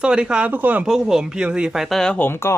สวัสดีครับทุกคนพวกผม PMC Fighter ครับผมก็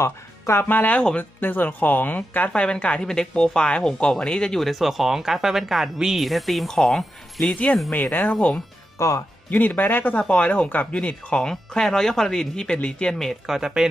กลับมาแล้วผมในส่วนของการ์ดไฟแวนการ์ดที่เป็นเด็กโปรไฟล์ผมก็วันนี้จะอยู่ในส่วนของการ์ดไฟแวนการ์ด V ในธีมของ Legion Mate นะครับผม ก็ยูนิตใบแรกก็สปอยแล้วผมกับยูนิตของแคลนรอยัลพาราดินที่เป็น Legion Mate ก็จะเป็น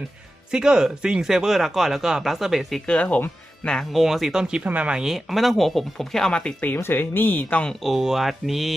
s ิกเกอร์ซิงเซเบอร์แล้วก็แล้วก็บลัสเตอร์เบสซิกเกอร์ครับผม นะงงสิต้นคลิปทำไมมาอย่างนี้ ไม่ต้องห่วงผมผมแค่เอามาติดตีมเฉยนี่ต้องอวดนี่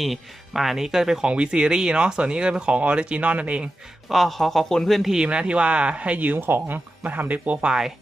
มาอันนี้ก็เป็นของ V Series เนาะส่วนนี้ก็เป็นของ Original นั่นเอง ก็ขอขอบคุณเพื่อนทีมนะที่ว่าให้ยืมของมาทำเด็กโปรไฟล์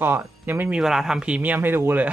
ก็ยังไม่มีเวลาทำพรีเมียมให้ดูเลย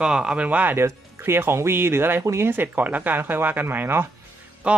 ก็เอาเป็นว่าเดี๋ยวเคลียร์ของ V หรืออะไรพวกนี้ให้เสร็จก่อนแล้วกันค่อยว่ากันใหม่เนาะก็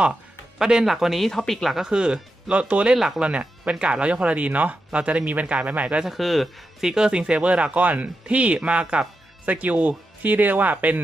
ประเด็นหลักวันนี้ท็อปิกหลักก็คือ เราตัวเล่นหลักเราเนี่ยเป็นการ์ดเรายกพลาดีนเนาะเราจะได้มีเป็นการ์ดใหม่ๆก็จะคือ Seeker Sing Saber Dragon ที่มากับสกิลที่เรียกว่าเป็น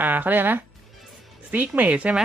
อ่าเขาเรียกนะ Seek Mage ใช่ไหม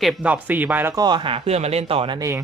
เก็บดรอป4ใบแล้วก็หาเพื่อนมาเล่นต่อนั่นเอง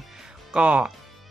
ก็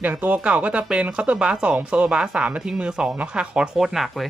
อย่างตัวเก่าก็จะเป็นคอ u เตอร์บาร์สองโซบาร์สามมาทิ้งมือสองเนาะค่าคอร์โคตรหนักเลย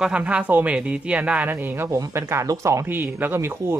ก็ทำท่าโซเมดดีเจียนได้นั่นเองครับผมเป็นการลุกสองที่แล้วก็มีคู่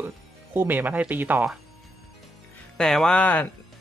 คู่เมดมาให้ตีต่อ แต่ว่า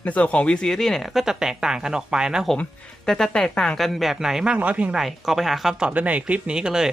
ในส่วนของ V Series เนี่ยก็จะแตกต่างกันออกไปนะผม แต่จะแตกต่างกันแบบไหนมากน้อยเพียงใดก็ไปหาคำตอบด้านในคลิปนี้กันเลย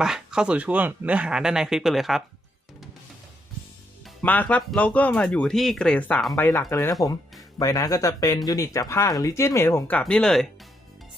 มาเข้าสู่ช่วงเนื้อหาด้านในคลิปกันเลยครับ มาครับเราก็มาอยู่ที่เกรด 3 ใบหลักกันเลยนะผม ใบนั้นก็จะเป็นยูนิตจากภาค Legion Mate ผมกับนี่เลย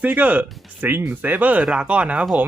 Seeker Sing Saber Dragon นะครับผม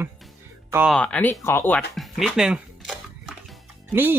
ก็อันนี้ขออวดนิดนึง นี่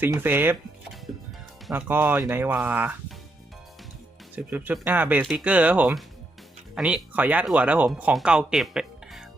Sing Save แล้วก็อยู่ไหนวะ ชบชบชบอ่าเบสิเกอร์ครับผม อันนี้ขออนุญาตอวดนะผมของเก่าเก็บไป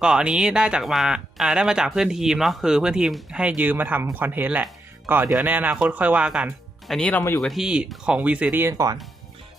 ก็อันนี้ได้จากมาอ่าได้มาจากเพื่อนทีมเนาะคือเพื่อนทีมให้ยืมมาทำคอนเทนต์แหละ ก็เดี๋ยวในอนาคตค่อยว่ากัน อันนี้เรามาอยู่กันที่ของ V Series กันก่อน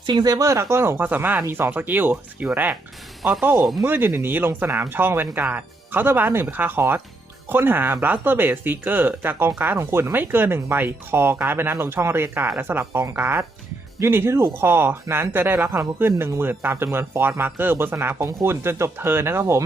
ซิงเซเบอร์ดักก้อนของความสามารถมี 2 สกิล สกิลแรก ออโต้เมื่อยูนิตนี้ลงสนามช่องแวนการ์ดเคาน์เตอร์บาร์หนึ่งเป็นค่าคอสค้นหา Blaster Base Seeker จากกองการ์ดของคุณไม่เกิน 1 ใบ คอการ์ดไปนั้นลงช่องเรียกกาดและสลับกองการ์ด ยูนิตที่ถูกคอ นั้นจะได้รับพลังเพิ่มขึ้น 10,000 ตามจำนวนฟอร์ m มาร์เกอร์บนสนามของคุณจนจบเทิร์นนะครับผม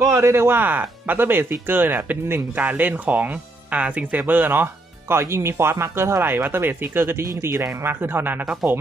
ก็เรียกได้ว่า Blaster Base Seeker เนี่ยเป็นหนึ่งการเล่นของอ่าซิงเซเบอร์เนาะก็ยิ่งมีฟอร์ m มาร์เกอร์เท่าไหร่วัตเตอร์เบสซีเกอร์ก็จะยิ่งตีแรงมากขึ้นเท่านั้นนะครับผม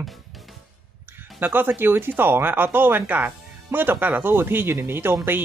แล้วก็สกิลที่2อะออโต้แวนการ์ดเมื่อจบการต่อสู้ที่อยู่ในนี้โจมตี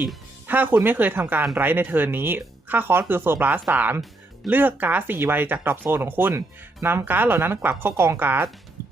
ถ้าคุณไม่เคยทำการไรในเทิร์นนี้ ค่าคอสคือโซบลาสามเลือกการ์ดสี่ใบจากดรอปโซนของคุณนำการ์ดเหล่านั้นกลับเข้ากองการ์ด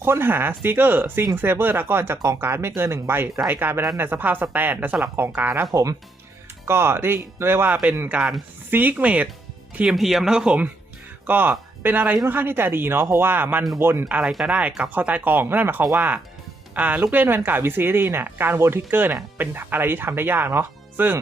ค้นหาซีเกอร์ซิงเซเบอร์ดากอนจากกองการไม่เกินหนึ่งใบรายการไปนั้นในสภาพสแตนและสลับกองการนะผม ก็เรียกได้ว่าเป็นการซีกเมดเทียมเทียมนะครับผม ก็เป็นอะไรที่ค่อนข้างที่จะดีเนาะเพราะว่ามันวนอะไรก็ได้กับเข้าใต้กองนั่นหมายความว่าลูกเล่นแวนการ์ดวิซีรีเนี่ยการวนทิกเกอร์เนี่ยเป็นอะไรที่ทำได้ยากเนาะซึ่ง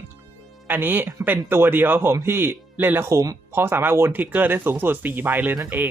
อันนี้เป็นตัวเดียวผมที่เล่นแล้วคุ้ม เพราะสามารถวนทิกเกอร์ได้สูงสุด4ใบเลยนั่นเอง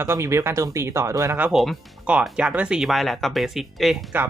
แล้วก็มีเวฟการโจมตีต่อด้วยนะครับผมก็ยัดไว้4ใบแหละกับเบสิกเอ้กับ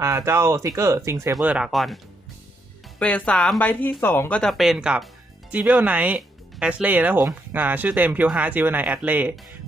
อ่าเจ้าซิกเกอร์ซิงเซเบอร์ดากอนเกรดสามใบที่ 2 ก็จะเป็นกับจีเบลไนท์แอสเล่นะผมอ่าชื่อเต็มพิวฮาร์จิวไนแอสเล่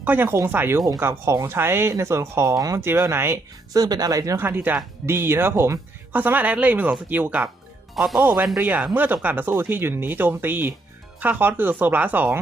ก็ยังคงใส่อยู่ผมกับของใช้ในส่วนของจิวไนซึ่งเป็นอะไรที่ค่อนข้างที่จะดีนะครับผมความสามารถแอสเล่มีสองสกิลกับออโต้แวนเรียเมื่อจบการต่อสู้ที่อยู่นี้โจมตี ค่าคอสคือโซบลาสอง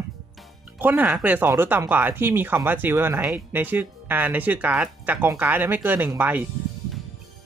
ค้นหาเกรดสองหรือต่ำกว่าที่มีคำว่าจิวไนในชื่ออ่าในชื่อการ์ดจากกองการ์ดเนี่ยไม่เกินหนึ่งใบ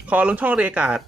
คอลงช่องเรียการ์ด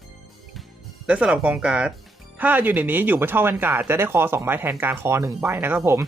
และสลับกองการ์ดถ้ายูนิตนี้อยู่บนช่องแวนการ์ดจะได้คอ2ใบแทนการคอ1ใบนะครับผม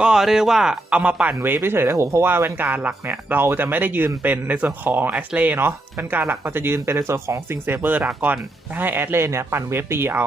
ก็เรียกว่าเอามาปั่นเวฟเฉยๆนะผมเพราะว่าแวนการ์ดหลักเนี่ย เราจะไม่ได้ยืนเป็นในส่วนของแอสเล่เนาะแวนการ์ดหลักก็จะยืนเป็นในส่วนของซิงเซเบอร์ดากอนให้แอสเล่เนี่ยปั่นเวฟตีเอา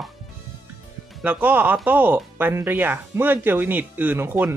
แล้วก็ออโต้แวนเรียเมื่อเจอยูนิตอื่นของคุณ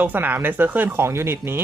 ลงสนามในเซอร์เคิลของยูนิตนี้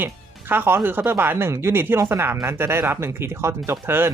ค่าคอสคือเคาน์เตอร์บาร์หนึ่งยูนิตที่ลงสนามนั้นจะได้รับ1คีที่ข้อจนจบเทิร์น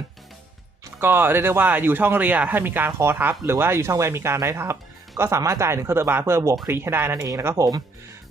ก็เรียกได้ว่าอยู่ช่องเรียถ้ามีการคอทับ หรือว่าอยู่ช่องแวนมีการไรทับ ก็สามารถจ่ายหนึ่งเคาน์เตอร์บาร์เพื่อบวกครีให้ได้นั่นเองนะครับผม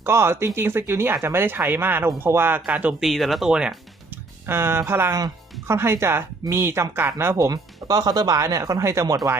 ก็จริงๆสกิลนี้อาจจะไม่ได้ใช้มากนะผมเพราะว่าการโจมตีแต่ละตัวเนี่ยพลังค่อนข้างจะมีจำกัดนะครับผมแล้วก็เคาน์เตอร์บาร์เนี่ยค่อนข้างจะหมดไว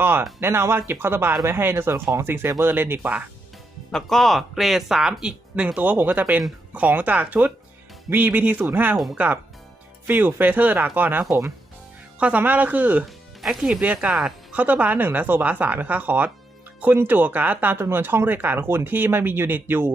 ก็แนะนำว่าเก็บเคาน์เตอร์บาร์ไว้ให้ในส่วนของซิงเซเบอร์เล่นดีกว่า แล้วก็เกรด 3 อีกหนึ่งตัวผมก็จะเป็นของจากชุด VBT 0 5ผมกับ f i e l f a t e r Dragon นะผม ความสามารถก็คือ Active เรียกาดเคาน์เตอร์บาร์หนึ่งและโซบาร์สามเป็นค่าคอร์สคุณจั่วการ์ดตามจำนวนช่องเรียการ์ดของคุณที่ไม่มียูนิตอยู่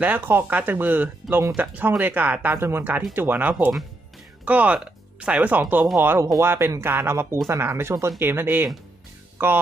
และคอการ์ดจากมือลงจากช่องเรียการ์ดตามจำนวนการ์ดที่จั่วนะครับผม ก็ใส่ไว้ 2 ตัวพอผมเพราะว่าเป็นการเอามาปูสนามในช่วงต้นเกมนั่นเอง ก็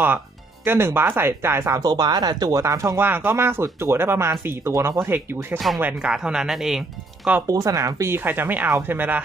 ก็หนึ่งบาสใส่จ่าย3โซบาสอะจั่วตามช่องว่างก็มากสุดจั่วได้ประมาณ4ตัวเนาะเพราะเทคอยู่แค่ช่องแวนการ์ดเท่านั้นนั่นเอง ก็ปูสนามฟรีใครจะไม่เอาใช่ไหมล่ะ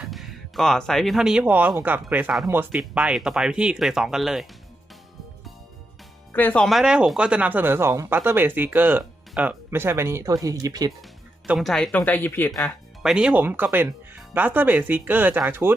ก็ใส่เพียงเท่านี้พอผมกับเกรดสามทั้งหมด10ใบต่อไปที่เกรดสองกันเลย เกรดสองใบแรกผมก็จะนำเสนอสองบัตเตอร์เบสซีเกอร์เออไม่ใช่ใบนี้โทษทีหยิบผิดจงใจจงใจหยิบผิดอะใบนี้ผมก็เป็นบัตเตอร์เบสซีเกอร์จากชุด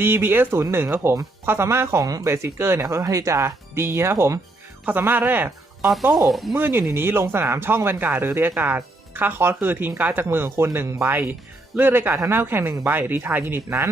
DBS 0 1ครับผม ความสามารถของเบสซิเกอร์เนี่ยค่อนข้างที่จะดีนะครับผม ความสามารถแรก ออโต้เมื่ออยู่ในนี้ลงสนามช่องแวนการ์ดหรือเรียกการ์ดค่าคอร์สคือทิ้งการ์ดจากมือของคุณหนึ่งใบ เลือกเรียกการ์ดทั้งหน้าแข่งหนึ่งใบรีทายยูนิตนั้น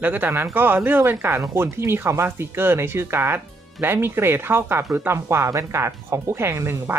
แล้วก็จากนั้นก็เลือกแวนการ์ดของคุณที่มีคำว่าสติกเกอร์ในชื่อการ์ดและมีเกรดเท่ากับหรือต่ำกว่าแวนการ์ดของคู่แข่งหนึ่งใบ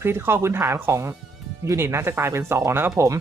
คริติคอลพื้นฐานของยูนิตนั้นจะกลายเป็น 2 นะครับผม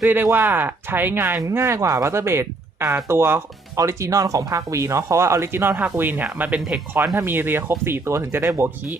เรียกได้ว่าใช้งานง่ายกว่าบัตเตอร์เบด อ่าตัวออริจินอลของภาควีเนาะเพราะว่าออริจินอลภาควีเนี่ยมันเป็นเทคคอนถ้ามีเรียครบ 4 ตัวถึงจะได้บวกคี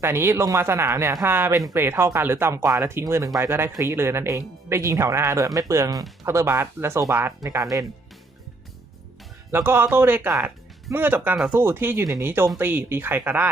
แต่นี้ลงมาสนามเนี่ย ถ้าเป็นเกรดเท่ากันหรือต่ำกว่าแล้วทิ้งมือหนึ่งใบก็ได้ครีเลยนั่นเอง ได้ยิงแถวหน้าด้วยไม่เปลืองเคาน์เตอร์บาร์และโซบาร์ในการเล่น แล้วก็ออโต้เรกาดเมื่อจบการต่อสู้ที่ยูนิตนี้โจมตีตีใครก็ได้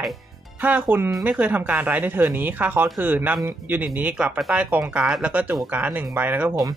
ถ้าคุณไม่เคยทำการร้ายในเทิร์นนี้ค่าคอสคือนำยูนิตนี้กลับไปใต้กองการ์ดแล้วก็จู่การ์ดหนึ่งใบนะครับผม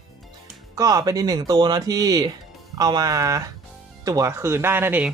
ก็เป็นอีกหนึ่งตัวเนาะที่ เอามาจั่วคืนได้นั่นเอง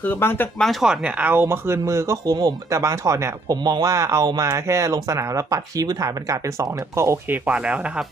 คือบางบางช็อตเนี่ยเอามาคืนมือก็คุ้มผม แต่บางช็อตเนี่ยผมมองว่าเอามาแค่ลงสนามแล้วปัดคีพื้นฐานเป็นการดเป็น2เนี่ยก็โอเคกว่าแล้วนะครับ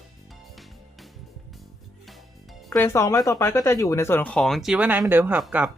เกรด2ใบต่อไปก็จะอยู่ในส่วนของ g ีว a ไน t e เหมือนเดิมครับกับ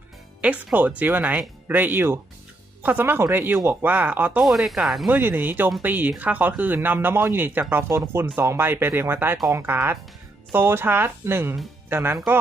Explode g ีว a ไน t e r a y u ความสามารถของ r a y u บอกว่า ออโต้เรกาดเมื่ออยู่ในนี้โจมตี ค่าคอสคือนำ normal unit จากดรอโซนคุณ 2 ใบไปเรียงไว้ใต้กองการ์ด โซชาร์จ1 จากนั้นก็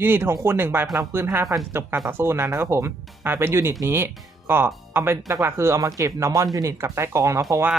ยูนิตของคุณ1ใบพลังพื้น 5,000 จบการต่อสู้นั้นนะครับผมอ่าเป็นยูนิตนี้ก็เอาไปหลักๆคือเอามาเก็บ normal unit กับใต้กองเนาะเพราะว่า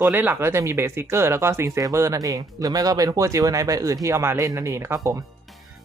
ตัวเล่นหลักก็จะมีเบสซิเกอร์แล้วก็ซิงเซเวอร์นั่นเอง หรือไม่ก็เป็นพวกจิวไนใบอื่นที่เอามาเล่นนั่นเองนะครับผม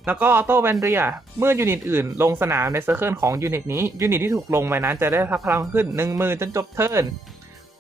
แล้วก็ออโต้แวนเรียเมื่อยูนิตอื่นลงสนามในเซอร์เคิลของยูนิตนี้ยูนิตที่ถูกลงไปนั้นจะได้รับพลังขึ้น1 0,000จนจบเทิร์น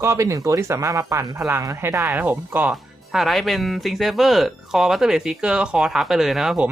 ก็เป็นหนึ่งตัวที่สามารถมาปั่นพลังให้ได้นะผมก็ ถ้าไรเป็นซิงเซเวอร์คอบัตเตอร์เบสซิเกอร์ก็คอทับไปเลยนะครับผม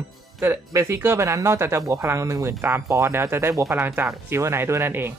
เบสซิเกอร์ไปนั้นนอกจากจะบวกพลัง1 0,000ตามปอนด์แล้วจะได้บวกพลังจากจิวไนด้วยนั่นเอง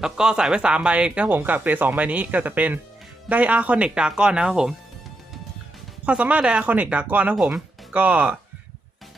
แล้วก็ใส่ไว้3ใบครับผมกับเกรด2ใบนี้ก็จะเป็นไดอาร์คอนเนกดากอนนะครับผมความสามารถไดอาร์คอนเนกดากอนนะผมก็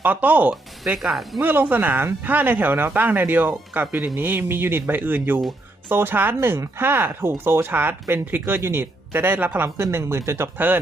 ออโต้เรกาดเมื่อลงสนาม ถ้าในแถวแนวตั้งในวเดียวกับยูนิตนี้มียูนิตใบอื่นอยู่ โซชาร์จ1ถ้าถูกโซชาร์จเป็นทริกเกอร์ยูนิต จะได้รับพลังขึ้น 10,000 จนจบเทิร์น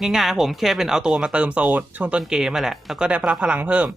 ง่ายๆผมแค่เป็นเอาตัวมาเติมโซช่วงต้นเกมมาแหละ แล้วก็ได้รับพลังเพิ่ม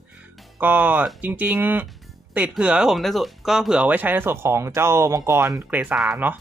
ก็จริงๆ ติดเผื่อผมในส่วนก็เผื่อไว้ใช้ในส่วนของเจ้ามังกรเกรดสามเนาะ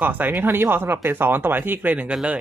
ก็ใส่เพียงเท่านี้พอสำหรับเกรดสองต่อไปที่เกรดหนึ่งกันเลย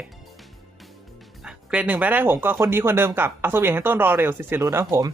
เกรดหนึ่งไปได้ผมก็คนดีคนเดิมกับอัศวินแห่งต้นรอเร็วซิซิรุนะผม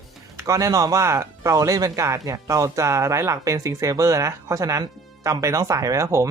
ก็แน่นอนว่าเราเล่นเป็นการ์ดเนี่ย เราจะไร้หลักเป็นซิงเซเบอร์นะ เพราะฉะนั้นจำเป็นต้องใส่ไว้ครับผม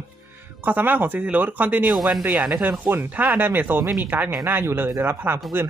ความสามารถของซิซิรุสคอนติเนียแวนเรียในเทิร์นคุณ ถ้าดาเมจโซนไม่มีการ์ดไงหน้าอยู่เลยจะรับพลังเพิ่มขึ้น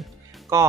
5,000 ก็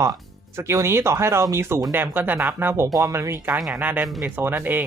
สกิลนี้ต่อให้เรามีศูนย์แดมก็จะนับนะผมเพราะว่ามันไม่มีการ์ดไงหน้าดาเมจโซนนั่นเอง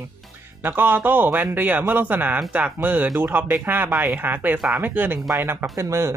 แล้วก็ออโต้แวนเรียเมื่อลงสนามจากมือดูท็อปเด็ก5ใบ หาเกรด3ไม่เกิน 1 ใบนำกลับขึ้นมือ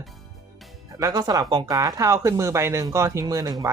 แล้วก็สลับกองการ์ดถ้าเอาขึ้นมือใบหนึ่งก็ทิ้งมือ1ใบ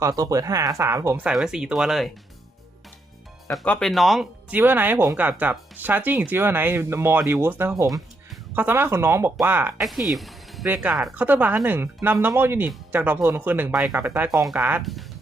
ก็ตัวเปิด5 3ผมใส่ไว้ 4 ตัวเลยแล้วก็เป็นน้องจิวเวอร์ไนท์ผมกับจับชาร์จิ่งจิวเวอร์ไนท์มอร์ดิวส์นะครับผม ความสามารถของน้องบอกว่า Active เรียกการ์ดเคาน์เตอร์บาร์หนึ่งนำ normal unit จากดรอปโซนของคุณหนึ่งใบกลับไปใต้กองการ์ด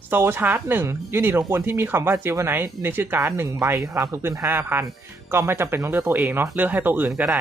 โซชาร์จหนึ่งยูนิตของคุณที่มีคำว่าจิวเวอร์ไนท์ในชื่อการ์ดหนึ่งใบพลังเพิ่มขึ้นห้าพันก็ไม่จำเป็นต้องเลือกตัวเองเนาะเลือกให้ตัวอื่นก็ได้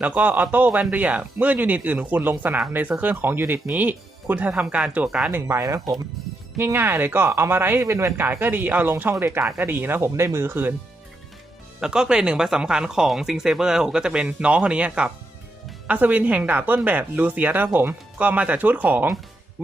แล้วก็ออโต้แวนเรียเมื่อยูนิตอื่นของคุณลงสนามในเซอร์เคิลของยูนิตนี้ คุณจะทำการจั่วการ์ดหนึ่งใบนะครับผม ง่ายๆเลยก็เอามาไรเป็นแวนการ์ดก็ดีเอาลงช่องเรียกการ์ดก็ดีนะผมได้มือคืน แล้วก็เกรดหนึ่งใบสำคัญของซิงเซเบอร์ผมก็จะเป็นน้องคนนี้กับ อัศวินแห่งดาบต้นแบบลูเซียนะครับผม ก็มาจากชุดของ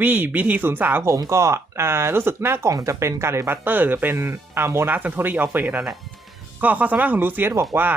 วีบีทีศูนย์สาผมก็อ่ารู้สึกหน้ากล่องจะเป็นการ์เดบัตเตอร์หรือเป็นอ่าโมนาสเซนทอรี่อัลเฟนั่นแหละ ก็ความสามารถของลูเซียสบอกว่า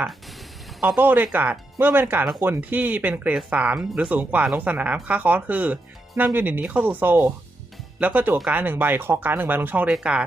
ออโต้เรกาดเมื่อเป็นการดของคนที่เป็นเกรด 3 หรือสูงกว่าลงสนามค่าคอสคือนำยูนิตนี้เข้าสู่โซแล้วก็จั่วการ์ดหนึ่งใบคอการ์ดหนึ่งใบลงช่องเรกาด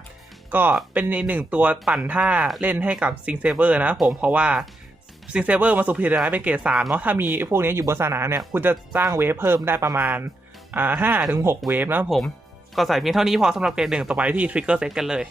ก็เป็นอีกหนึ่งตัวปั่นท่าเล่นให้กับซิงเซเบอร์นะผมเพราะว่า ซิงเซเบอร์มาสุพีเรียเป็นเกรดสามเนาะถ้ามีพวกนี้อยู่บนสนามเนี่ย คุณจะสร้างเวฟเพิ่มได้ประมาณอ่าห้าถึงหกเวฟนะครับผม ก็ใส่เพียงเท่านี้พอสำหรับเกรดหนึ่งต่อไปที่ทริกเกอร์เซตกันเลย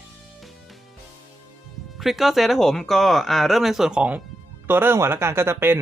ทริกเกอร์เซตนะผมก็อ่าเริ่มในส่วนของตัวเริ่มก่อนละกันก็จะเป็น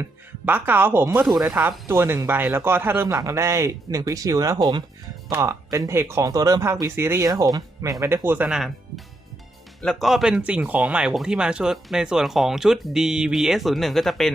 บัคกาวผมเมื่อถูกได้ทับตัวหนึ่งใบ แล้วก็ถ้าเริ่มหลังได้1นึ่งควิกชิลนะผมก็เป็นเทคของตัวเริ่มภาควีซีรีส์นะผมแหมไม่ได้พูดซะนาน แล้วก็เป็นสิ่งของใหม่ผมที่มาชุดในส่วนของชุด DVS 0 1 ก็จะเป็น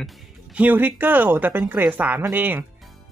ฮิลทิกเกอร์โหแต่เป็นเกรดสามนั่นเอง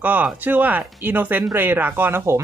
ก็ชื่อว่า Innocent Ray Dragon นะผม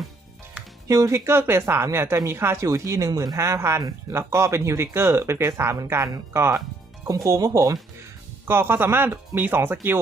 ฮิลทิกเกอร์เกรดสามเนี่ยจะมีค่าชิวที่ 15,000 แล้วก็เป็นฮิลทิกเกอร์เป็นเกรดสามเหมือนกัน ก็คุ้มๆครับผม ก็ความสามารถมี 2 สกิล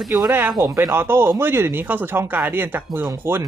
สกิลแรกผมเป็นออโต้เมื่ออยู่ในนี้เข้าสู่ช่องการเดียนจากมือของคุณ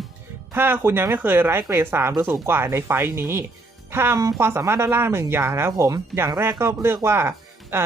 ถ้าคุณยังไม่เคยไร้เกรด3หรือสูงกว่าในไฟท์นี้ ทำความสามารถด้านล่างหนึ่งอย่างนะครับผม อย่างแรกก็เลือกว่า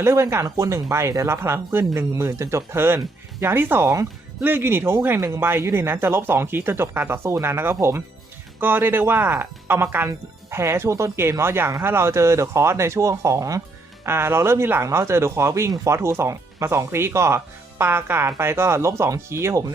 เลือกเป็นการคูณหนึ่งใบได้รับพลังขึ้น1 0,000 จนจบเทิร์นอย่างที่ 2 เลือกยูนิตของคู่แข่งหนึ่งใบยูนิตนั้นจะลบ2คีย์จนจบการต่อสู้นั้นนะครับผม ก็เรียกได้ว่าเอามากันแพ้ช่วงต้นเกมเนาะอย่างถ้าเราเจอเดอะคอร์สในช่วงของอ่าเราเริ่มที่หลังเนาะเจอเดอะคอร์วิ่งฟอร์ทูสองมา2คีย์ก็ปาอากาศไปก็ลบ2คีผม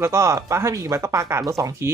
แล้วก็ปาถ้ามีอีกใบก็ปาอากาศลบ2คี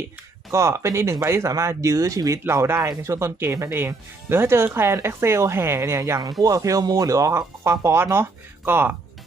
ก็เป็นอีกหนึ่งใบที่สามารถยื้อชีวิตเราได้ในช่วงต้นเกมนั่นเอง หรือถ้าเจอแคลน Excel แห่เนี่ยอย่างพวกเพลมูหรือว่าควาฟอสเนาะก็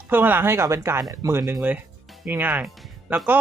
เพิ่มพลังให้กับเป็นการเนี่ยหมื่นหนึ่งเลยง่ายๆแล้วก็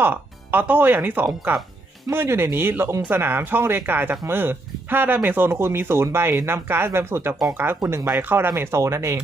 ออโต้อย่างที่ 2 กับเมื่ออยู่ในนี้ลงสนามช่องเรกาจากมือ ถ้าดาเมจโซนคุณมีศูนย์ใบนำการ์ดแบบสุดจากกองการ์ดคุณหนึ่งใบเข้าดาเมจโซนนั่นเอง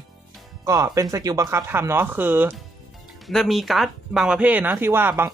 ก็เป็นสกิลบังคับทำเนาะคือ จะมีการ์ดบางประเภทนะที่ว่าบาง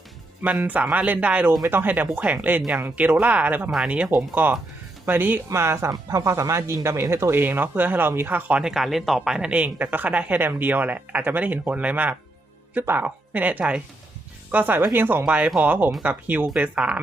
มันสามารถเล่นได้โดยไม่ต้องให้แดมผู้แข่งเล่นอย่างเกโรล่าอะไรประมาณนี้ครับผมก็ใบนี้มาทำความสามารถยิงดาเมจให้ตัวเองเนาะเพื่อให้เรามีค่าคอนในการเล่นต่อไปนั่นเอง แต่ก็ค่าได้แค่แดมเดียวแหละอาจจะไม่ได้เห็นผลอะไรมาก หรือเปล่าไม่แน่ใจ ก็ใส่ไว้เพียง 2 ใบพอครับผมกับฮิลเกรดสาม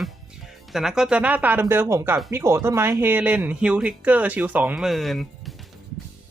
จากนั้นก็จะหน้าตาเดิมๆผมกับมิโกะต้นไม้เฮเลนฮิลทิกเกอร์ชิลสองหมื่น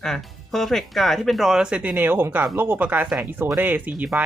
อะเพอร์เฟกกาที่เป็นรอเซนติเนลผมกับโลกอุปการแสงอิโซเดสี่ใบ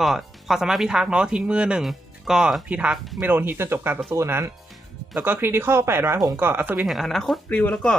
ก็ความสามารถพิทักษ์เนาะทิ้งมือหนึ่ง ก็พิทักษ์ไม่โดนฮิตจนจบการต่อสู้นั้น แล้วก็คริติคอลแปดร้อยผมก็อัศวินแห่งอนาคตริวแล้วก็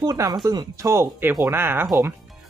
พูดนำมาซึ่งโชคเอโผหน้าครับผม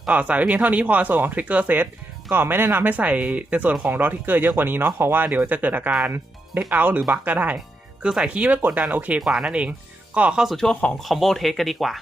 ก็ใส่ไว้เพียงเท่านี้พอส่วนของทริกเกอร์เซตก็ไม่แนะนำให้ใส่ในส่วนของดอทิกเกอร์เยอะกว่านี้เนาะเพราะว่าเดี๋ยวจะเกิดอาการเด็กเอาหรือบั๊กก็ได้ คือใส่คีย์ไว้กดดันโอเคกว่านั่นเอง ก็เข้าสู่ช่วงของคอมโบเทสกันดีกว่า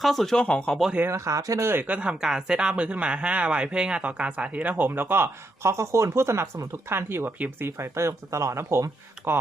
เข้าสู่ช่วงของ Combo Test นะครับ เช่นเอ่ยก็จะทำการเซตอัพมือขึ้นมา5ใบเพื่อง่ายต่อการสาธิตนะผม แล้วก็ขอขอบคุณผู้สนับสนุนทุกท่านที่อยู่กับ PMC Fighter ตลอดนะผม ก็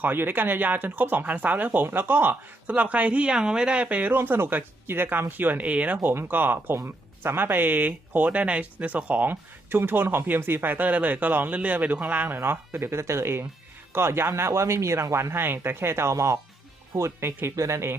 ขออยู่ด้วยกันยาวๆ จนครบ 2,000 ซับแล้วผม แล้วก็สำหรับใครที่ยังไม่ได้ไปร่วมสนุกกับกิจกรรม Q&A นะผมก็ผมสามารถไปโพสได้ในในส่วนของชุมชนของ PMC Fighter ได้เลย ก็ลองเลื่อนๆไปดูข้างล่างหน่อยเนาะก็เดี๋ยวก็จะเจอเอง ก็ย้ำนะว่าไม่มีรางวัลให้ แต่แค่จะเอามาออกพูดในคลิปด้วยนั่นเอง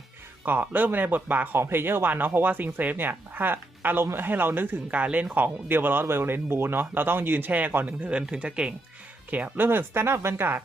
ก็เริ่มในบทบาทของ Player One เนาะเพราะว่าซิงเซฟเนี่ยถ้าอารมณ์ให้เรานึกถึงการเล่นของ d e v e l o p Violent b o o เนาะเราต้องยืนแช่ก่อนหนึ่งเทินถึงจะเก่งโอเคครับเริ่มเทิร์น Stand Up Vanguard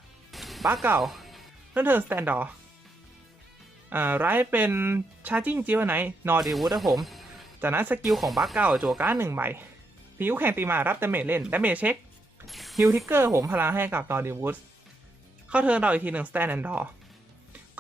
บ้าเก่าเริ่มเทิน Stand Door อ่าไรเป็น Charging จิวไหนนอร์ดีวูดนะผมจากนั้นสกิลของบ้าเก่าจั่วการ์ดหนึ่งใบพิวแข่งตีมารับดาเมจเล่นดาเมจเช็คฮิลทิกเกอร์ผมพลังให้กับนอร์ดีวูดเข้าเทิร์นเราอีกทีหนึ่ง Stand and Door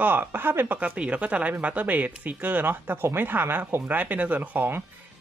ก็ถ้าเป็นปกติเราก็จะไล่เป็นบัตเตอร์เบดซีเกอร์เนาะแต่ผมไม่ทำนะ ผมไล่เป็นในส่วนของ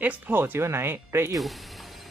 Explode จิวไนท์เรอิว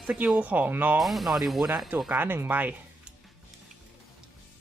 สกิลของน้องนอร์ดิวูดนะจั่วการ์ดหนึ่งใบ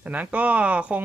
จากนั้นก็คง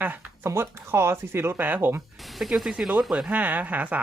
อะ สมมติคอซีซีรูทไปนะผม สกิลซีซีรูทเปิด 5 หา 3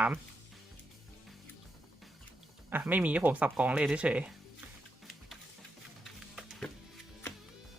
อะ ไม่มีผมสับกองเลยเฉย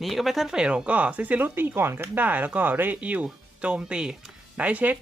นี่ก็แพทเทิร์นเฟสผมก็ซีซีรูทตีก่อนก็ได้แล้วก็เรอิวโจมตี ได้เช็ค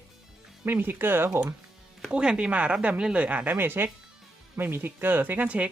ไม่มีทิกเกอร์ครับผม กู้แข่งตีมารับดาเมจเล่นเลยอะได้เมจเช็ค ไม่มีทิกเกอร์เซคันเช็ค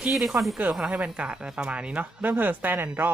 คีย์ดิคอนทิกเกอร์พลังให้แวนการ์ดอะไรประมาณนี้เนาะเริ่มเทิร์นสแตนแอนด์รอ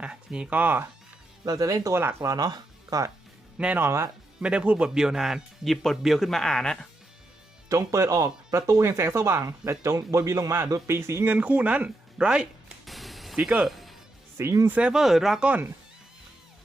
อะทีนี้ก็เราจะเล่นตัวหลักเราเนาะก็แน่นอนว่าไม่ได้พูดบทเบียวนาน หยิบบทเบียวขึ้นมาอ่านนะจงเปิดออกประตูแห่งแสงสว่าง และจงบอยบีลงมาด้วยปีสีเงินคู่นั้น ไรซิกเกอร์ซิงเซเวอร์ดราก้อน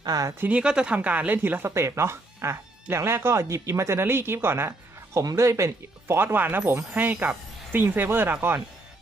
อ่าทีนี้ก็จะทำการเล่นทีละสเต็ปเนาะอะอย่างแรกก็หยิบ Imaginary Gift ก่อนนะ ผมเลือกเป็น Force One นะผมให้กับ Sing Saber Dragon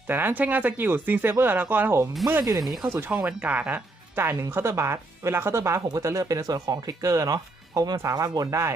จากนั้นใช้งานสกิล Sing Saber Dragon นะผมเมื่ออยู่ในนี้เข้าสู่ช่องแวนการ์ดนะจ่ายหนึ่งเคาน์เตอร์บาร์เวลาเคาน์เตอร์บาร์ผมก็จะเลือกเป็นในส่วนของทริกเกอร์เนาะเพราะว่ามันสามารถวนได้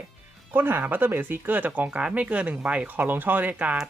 ค้นหาบัตเตอร์เบสซีเกอร์จากกองการ์ดไม่เกินหนึ่งใบขอลงช่องเรียการ์ด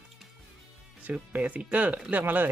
ชื่อเบสซีเกอร์เลือกมาเลย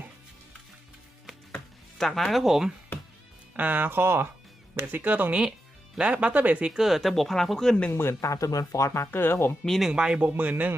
จากนั้นครับผมอ่าข้อเบสซีเกอร์ตรงนี้ และบัตเตอร์เบสซิเกอร์จะบวกพลังเพิ่มขึ้น 10,000 ตามจำนวนฟอร์สมาร์เกอร์ครับผมมี 1 ใบบวกหมื่นหนึ่ง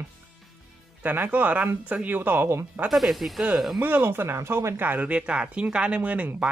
จากนั้นก็รันสกิลต่อครับผมบัตเตอร์เบสซิเกอร์เมื่อลงสนามช่องเป็นการดหรือเรียกกาดทิ้งการในมือ1ใบ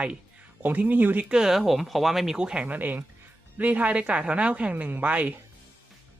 ผมทิ้งฮิวทิกเกอร์ครับผมเพราะว่าไม่มีคู่แข่งนั่นเองรีทายได้กาดแถวหน้าคู่แข่งหนึ่งใบ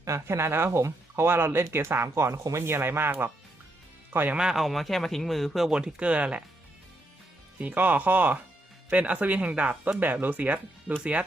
อะแค่นั้นแล้วครับผมเพราะว่าเราเล่นเกรดสามก่อนคงไม่มีอะไรมากหรอกก่อนอย่างมากเอามาแค่มาทิ้งมือเพื่อวนทิกเกอร์นั่นแหละทีก็ข้อเป็นอัศวินแห่งดาบต้นแบบลูเซียสลูเซียส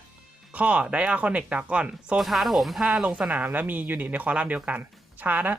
ข้อไดอาคอนเนกดากอนโซชาร์ผม ถ้าลงสนามแล้วมียูนิตในคอลัมน์เดียวกัน ชาร์นะ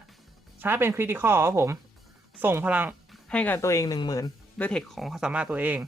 ชาร์เป็นคริติคอลครับผม ส่งพลังให้กับตัวเองหนึ่งหมื่นด้วยเทคของความสามารถตัวเอง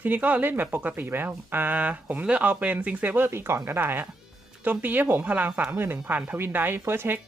ทีนี้ก็เล่นแบบปกติไปครับอ่าผมเลือกเอาเป็นซิงเซเวอร์ตีก่อนก็ได้อะโจมตีให้ผมพลังสามหมื่นหนึ่งพันทวินไดเฟิร์สเช็ค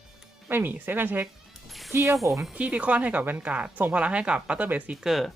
ไม่มีเซคันเช็คที่ให้ผมที่ดีคอนให้กับแวนการ์ดส่งพลังให้กับบัตเตอร์เบสซิเกอร์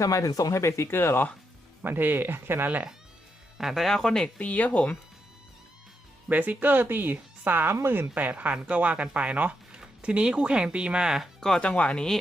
ทำไมถึงส่งให้เบสซิเกอร์เหรอ มันเท่แค่นั้นแหละ อ่าไดอาคอนเนกตีครับผมเบสซิเกอร์ตีสามหมื่นแปดพันก็ว่ากันไปเนาะ ทีนี้คู่แข่งตีมา ก็จังหวะนี้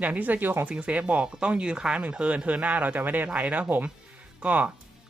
อย่างที่สกิลของซิงเซฟบอกต้องยืนค้างหนึ่งเทิร์นเทิร์นหน้าเราจะไม่ได้ไลท์นะผม ก็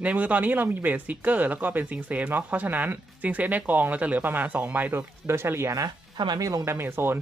ในมือตอนนี้เรามีเบสซิเกอร์แล้วก็เป็นซิงเซฟเนาะ เพราะฉะนั้นซิงเซฟในกองเราจะเหลือประมาณ 2 ใบโดยโดยเฉลี่ยนะ ถ้ามันไม่ลงดาเมจโซน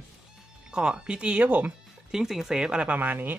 ก็พีจีครับผม ทิ้งซิงเซฟอะไรประมาณนี้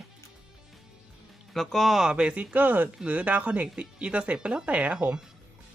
แล้วก็เบสซิเกอร์หรือดาวคอนเนกอินเตอร์เซปก็แล้วแต่ครับผม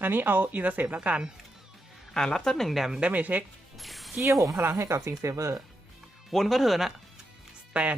อันนี้เอาอินเตอร์เซปแล้วกัน อ่ารับสักหนึ่งแดมได้เมเช็คกี้ครับผมพลังให้กับซิงเซเวอร์วนก็เทินะสแตน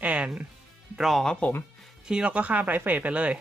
แอนรอครับผม ทีนี้เราก็ข้ามไรเฟสไปเลย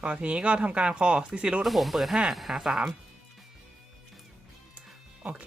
ก็ทีนี้ก็ทำการคอซิซิรุแล้วผมเปิด 5 หา 3 โอเค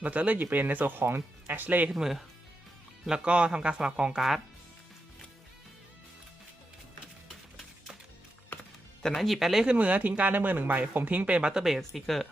เราจะเลือกหยิบเป็นในส่วนของแอชเล่ขึ้นมือ แล้วก็ทำการสลับกองการ์ด จากนั้นหยิบแอชเล่ขึ้นมือทิ้งการ์ดในมือหนึ่งใบ ผมทิ้งเป็นบัตเตอร์เบสสติกเกอร์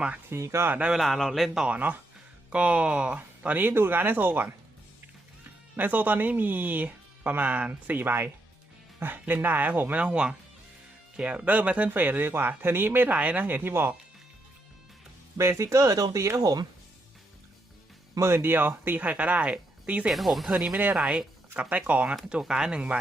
มาทีนี้ก็ได้เวลาเราเล่นต่อเนาะก็ตอนนี้ดูการ์ดในโซก่อน ในโซตอนนี้มีประมาณ 4 ใบ เล่นได้ครับผมไม่ต้องห่วงโอเคเริ่มแบทเทิลเฟสเลยดีกว่า เทอนี้ไม่ไรนะ อย่างที่บอกเบสิเกอร์โจมตีครับผมหมื่นเดียว ตีใครก็ได้ ตีเสร็จผม เทอนี้ไม่ได้ไรกลับใต้กองอะโจกการ์ดหนึ่งใบ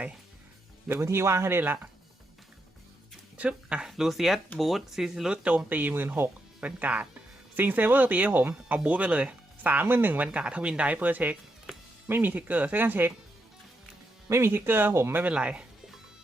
ลือพื้นที่ว่างให้เล่นละชึบอะลูเซียสบูทซีซิลุสโจมตีหมื่นหกเป็นการ์ดซิงเซเวอร์ตีให้ผม เอาบูทไปเลยสามหมื่นหนึ่งเป็นการ์ดทวินไดเพื่อเช็ค ไม่มีทิกเกอร์เซคันเช็ค ไม่มีทิกเกอร์ผมไม่เป็นไร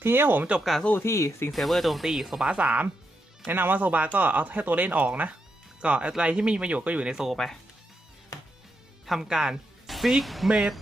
ทีนี้ผมจบการสู้ที่ซิงเซเวอร์โจมตีโซบาสามแนะนำว่าโซบาก็เอาแค่ตัวเล่นออกนะ ก็อะไรที่ไม่มีประโยชน์ก็อยู่ในโซไปทำการซิกเมด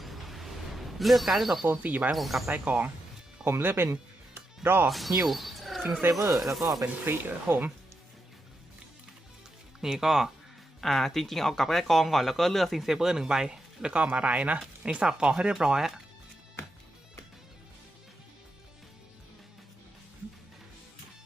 เลือกการ์ดที่ตอบโซนสี่ใบผมกลับใต้กอง ผมเลือกเป็นรอฮิวซิงเซเวอร์แล้วก็เป็นฟรีผม นี่ก็ อ่า จริง ๆ เอากลับใต้กองก่อนแล้วก็เลือกซิงเซเวอร์หนึ่งใบ แล้วก็มาไรนะในสับกองให้เรียบร้อยอะ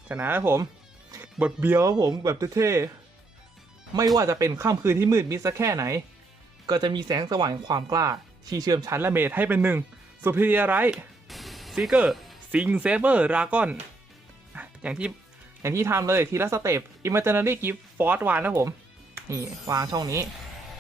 จากนั้นผมบทเบียวผมแบบเท่ๆไม่ว่าจะเป็นค่ำคืนที่มืดมิดสักแค่ไหน ก็จะมีแสงสว่างแห่งความกล้า ที่เชื่อมชั้นและเมทให้เป็นหนึ่งสุพิเรียไร ซีเกอร์ซิงเซเบอร์รากอนอย่างที่อย่างที่ทำเลยทีละสเต็ปอิมเมอร์เนอรี่กิฟต์ฟอร์สวานนะผม นี่ วางช่องนี้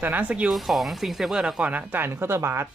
จากนั้นสกิลของซิงเซเบอร์แล้วก่อนนะ จ่ายหนึ่งเคาน์เตอร์บาร์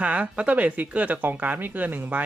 หาบัตเตอร์เบสซิเกอร์จากกองการ์ดไม่เกินหนึ่งใบ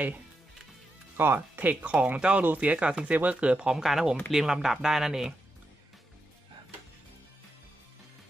ก็เทคของเจ้าลูเซียกับซิงเซเบอร์เกิดพร้อมกันนะผมเรียงลำดับได้นั่นเอง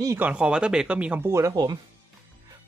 นี่ก่อนคอบัตเตอร์เบสก็มีคำพูดนะผม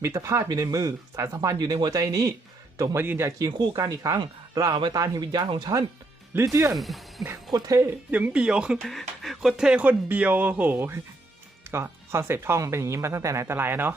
มิตรภาพอยู่ในมือสารสัมพันธ์อยู่ในหัวใจนี้ จงมายืนหยัดเคียงคู่กันอีกครั้งร่างอวตารแห่งวิญญาณของฉันลิเจียนโคตรเท่ยังเบียวโคตรเท่โคตรเบียวโอ้โหก็คอนเซปต์ท่องเป็นอย่างนี้มาตั้งแต่ไหนแต่ไรเนาะ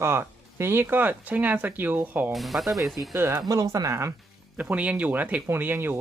ก็ทีนี้ก็ใช้งานสกิลของ Butter Base Seeker ฮะเมื่อลงสนามแต่พวกนี้ยังอยู่นะเทคพวกนี้ยังอยู่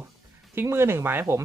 ทิ้งมือหนึ่งใบให้ผม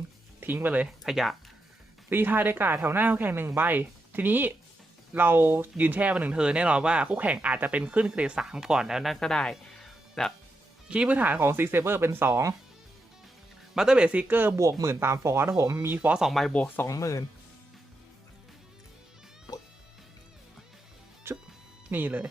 ทิ้งไปเลยขยะรีทายได้กาแถวหน้าแข่งหนึ่งใบ ทีนี้เรายืนแช่มาหนึ่งเธอแน่นอนว่าคู่แข่งอาจจะเป็นขึ้นเกรดสามก่อนแล้วนั่นก็ได้ คีย์พื้นฐานของซีเซเบอร์เป็นสองบัตเตอร์เบสซิเกอร์บวกหมื่นตามฟอสนะผมมีฟอสสองใบบวกสองหมื่นนี่เลย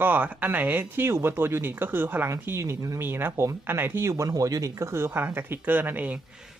ก็อันไหนที่อยู่บนตัวยูนิตก็คือพลังที่ยูนิตมีนะผม อันไหนที่อยู่บนหัวยูนิตก็คือพลังจากทิกเกอร์นั่นเอง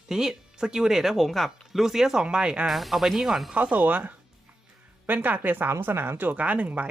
ทีนี้สกิลเดทนะผมกับลูเซียสองใบ อ่า เอาใบนี้ก่อนเข้าโซะเป็นการเกรดสามลงสนามจั่วการ์ดหนึ่งใบ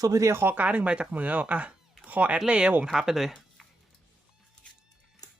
ซูเปอร์เทียคอการ์ดหนึ่งใบจากมืออะคอแอดเล่ผมทับไปเลย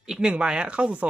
อีกหนึ่งใบอะเข้าสู่โซ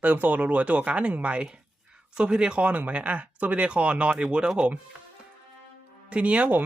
เติมโซลรัวๆจั่วการ์ดหนึ่งใบโซพิเดคอหนึ่งใบอะโซพิเดคอนอนเอวูดครับผม ทีนี้ครับผม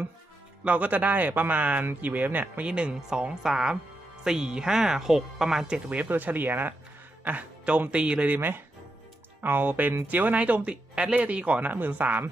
เราก็จะได้ประมาณกี่เวฟเนี่ยเมื่อกี้หนึ่งสองสามสี่ห้าหกประมาณเจ็ดเวฟโดยเฉลี่ยนะอะโจมตีเลยดีไหมเอาเป็นเจวไนท์โจมตีแอดเล่ตีก่อนนะหมื่นสาม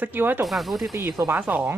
สกิลว่าจบการสู้ที่ตีโซบาสอง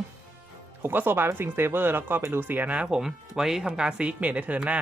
ผมก็โซบาเป็นซิงเซเวอร์แล้วก็เป็นลูเซียนะผมไว้ทำการซีกเมดในเทิร์นหน้า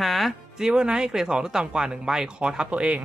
หาจิวไนท์เกรดสองหรือต่ำกว่าหนึ่งใบคอทับตัวเอง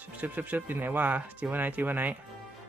ชึบชึบชึบชึบอยู่ไหนว่าจิวไนท์จิวไนท์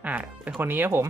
อ่าเป็นคนนี้ครับผม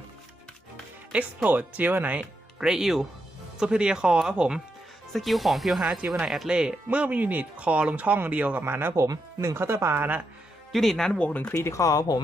explode จิวไนท์เรอิลซูเปอร์เดียคอครับผมสกิลของพิวฮาร์จิวไนแอตเล่เมื่อมียูนิตคอลงช่องเดียวกับมันนะครับผม1เคาน์เตอร์บาร์นะยูนิตนั้นบวกหนึ่งคริติคอลครับผม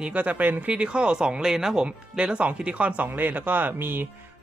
นี่ก็จะเป็นคริติคอลสองเลนนะผม เลนละสองคริติคอลสองเลน แล้วก็มี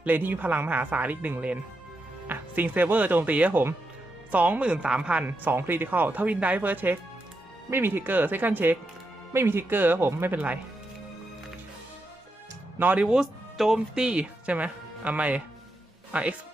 เลนที่มีพลังมหาศาลอีกหนึ่งเลน อะซิงเซเวอร์โจมตีครับผมสองหมื่นสามพันสองคริติคอลถ้าวินไดเฟิร์สเช็ค ไม่มีทิกเกอร์เซคันด์เช็ค ไม่มีทิกเกอร์ครับผม ไม่เป็นไร นอร์ดิวุสโจมตีใช่ไหมอะไม่อะเอ็กซ์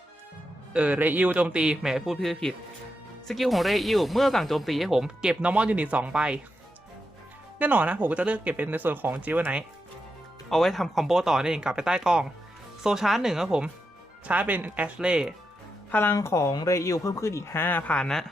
เออเรอิลโจมตี แหมพูดผิดผิด สกิลของเรอิลเมื่อสั่งโจมตีให้ผมเก็บ normal unit 2ใบแน่นอนนะ ผมก็จะเลือกเก็บเป็นในส่วนของจิวไนท์เอาไว้ทำคอมโบต่อนั่นเองกลับไปใต้กล้อง โซชาร์จหนึ่งครับผม ชาร์จเป็นแอชเล่ พลังของเรอิลเพิ่มขึ้นอีก5,000นะ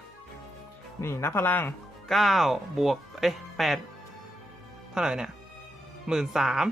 นี่นับพลัง9บวกเอ๊ะ8เท่าไหร่เนี่ยหมื่นสาม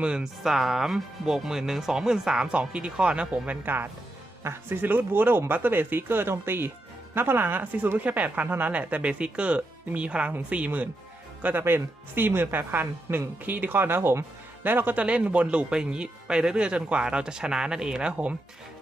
หมื่นสามบวกหมื่นหนึ่งสองหมื่นสามสองคิติคอนนะผมแวนการ์ดอะซิซิลุสบูธผมบัตเตอร์เบสซีเกอร์โจมตีนับพลังอะซิซิลุสแค่แปดพันเท่านั้นแหละ แต่เบสซีเกอร์มีพลังถึงสี่หมื่นก็จะเป็นสี่หมื่นแปดพันหนึ่งคีดิคอนนะครับผม และเราก็จะเล่นบนลูปไปอย่างนี้ไปเรื่อยๆจนกว่าเราจะชนะนั่นเองนะครับผม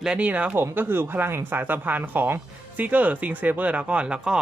และนี่นะครับผมก็คือพลังแห่งสายสัมพันธ์ของซีเกอร์ซิงเซเบอร์แล้วก่อนแล้วก็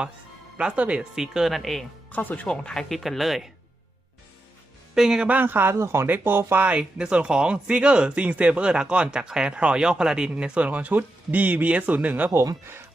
บัตเตอร์เบสซีเกอร์นั่นเอง เข้าสู่ช่วงท้ายคลิปกันเลย เป็นไงกันบ้างครับในส่วนของเด็กโปรไฟล์ในส่วนของซีเกอร์ซิงเซเบอร์ดากอนจากแคลนทรอยอลพาราดินในส่วนของชุด DBS 0 1 ครับผม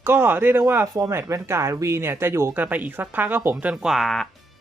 ก็เรียกได้ว่าฟอร์แมตแวนการ์ด V เนี่ยจะอยู่กันไปอีกสักพักครับผมจนกว่า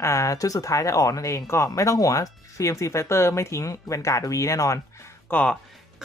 อ่าชุดสุดท้ายจะออกนั่นเองก็ไม่ต้องห่วง CMC Fighter ไม่ทิ้งแวนการ์ด V แน่นอน ก็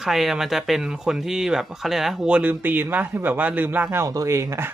ใครมันจะเป็นคนที่แบบเขาเรียกนะวัวลืมตีนว่าที่แบบว่าลืมลากเหง้าของตัวเองอะ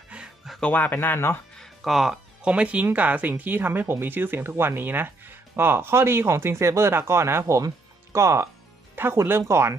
ก็ว่าไปนั่นเนาะก็คงไม่ทิ้งกับสิ่งที่ทำให้ผมมีชื่อเสียงทุกวันนี้นะ ก็ข้อดีของ Sing Saber Dragon นะครับผมก็ถ้าคุณเริ่มก่อน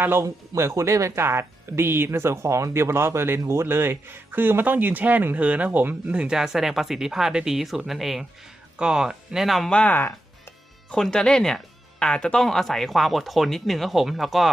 อารมณ์เหมือนคุณเล่นบรรยากาศดีในส่วนของเดียบลอสเบรเลนวูดเลย คือมันต้องยืนแช่หนึ่งเธอนะผม ถึงจะแสดงประสิทธิภาพได้ดีที่สุดนั่นเอง ก็แนะนำว่า คนจะเล่นเนี่ยอาจจะต้องอาศัยความอดทนนิดนึงครับผม แล้วก็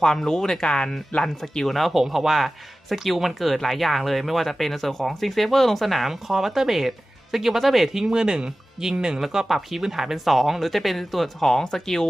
ความรู้ในการรันสกิลนะครับผมเพราะว่าสกิลมันเกิดหลายอย่างเลย ไม่ว่าจะเป็นในส่วนของซิงเซเวอร์ลงสนามคอบัตเตอร์เบดสกิลบัตเตอร์เบดทิ้งมือหนึ่งยิงหนึ่งแล้วก็ปรับคีย์พื้นฐานเป็น 2 หรือจะเป็นตัวของสกิล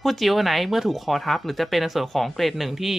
พูดจิวไหนเมื่อถูกคอทับ หรือจะเป็นในส่วนของเกรดหนึ่งที่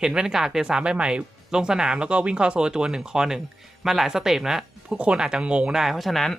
เห็นบรรยากาศเกรดสามใบใหม่ ลงสนามแล้วก็วิ่งเข้าโซนจวนหนึ่งคอหนึ่งมันหลายสเต็ปนะทุกคนอาจจะงงได้ เพราะฉะนั้น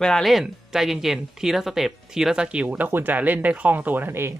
เวลาเล่นใจเย็นๆ ทีละสเต็ปทีละสกิล แล้วคุณจะเล่นได้คล่องตัวนั่นเอง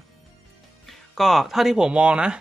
ก็เท่าที่ผมมองนะ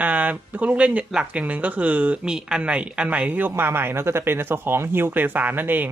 อ่าลูกเล่นหลักอย่างหนึ่งก็คือมีอันไหนอันใหม่ที่มาใหม่แล้วก็จะเป็นในส่วนของฮิลเกรสามนั่นเอง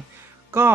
ก็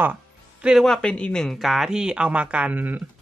เรียกได้ว่าเป็นอีกหนึ่งการ์ดที่เอามากัน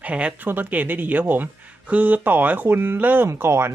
แพ้ช่วงต้นเกมได้ดีครับผม คือต่อให้คุณเริ่มก่อน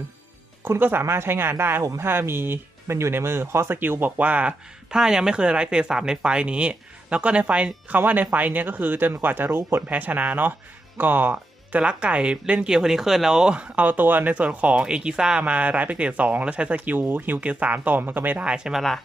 คุณก็สามารถใช้งานได้ผมถ้ามีมันอยู่ในมือคอสกิลบอกว่า ถ้ายังไม่เคยไลฟ์เกรดสามในไฟนี้ แล้วก็ในไฟล์คำว่าในไฟล์เนี้ยก็คือจนกว่าจะรู้ผลแพ้ชนะเนาะก็จะรักไก่เล่นเกมคนนี้เคิลแล้วเอาตัวในส่วนของเอกิซ่ามาไลฟ์เกรดสองแล้วใช้สกิลฮิลเกรดสามต่อมันก็ไม่ได้ใช่ไหมล่ะ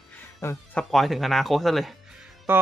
สปอยถึงอนาคตซะเลย ก็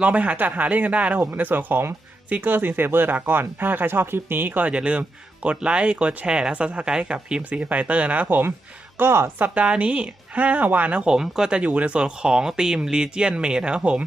ลองไปหาจัดหาเล่นกันได้นะผมในส่วนของ Seeker Sin Saber Dragon ถ้าใครชอบคลิปนี้ก็อย่าลืมกดไลค์กดแชร์และ Subscribe กับพิมพ์ C Fighter นะครับผม ก็สัปดาห์นี้ 5 วันนะผมก็จะอยู่ในส่วนของทีม Legion Mate นะครับผม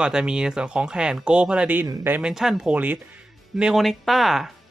ก็จะมีในส่วนของแคน Go Paladin Dimension Police Neonecta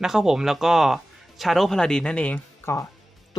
นะครับผมแล้วก็ Shadow Paladin นั่นเอง ก็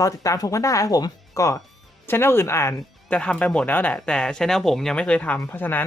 รอติดตามชมกันได้ครับผม ก็ช anel อื่นอ่านจะทำไปหมดแล้วแหละ แต่ช anel ผมยังไม่เคยทำเพราะฉะนั้น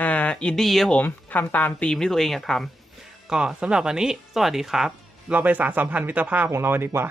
อินดี้ครับผมทำตามธีมที่ตัวเองอยากทำก็สำหรับวันนี้ สวัสดีครับ เราไปสารสัมพันธ์มิตรภาพของเราดีกว่า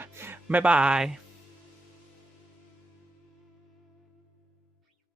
บ๊ายบาย